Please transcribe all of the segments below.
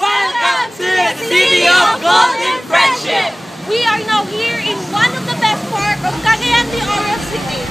Welcome to the City of Golden Friendship! We are now here in one of the best park of Cagayan de Oro City,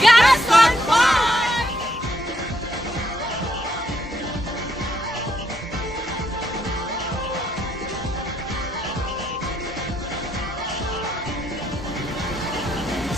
Gaston Park!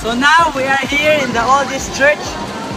So now we are here in the oldest church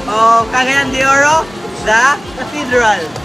of Cagayan de Oro, the cathedral.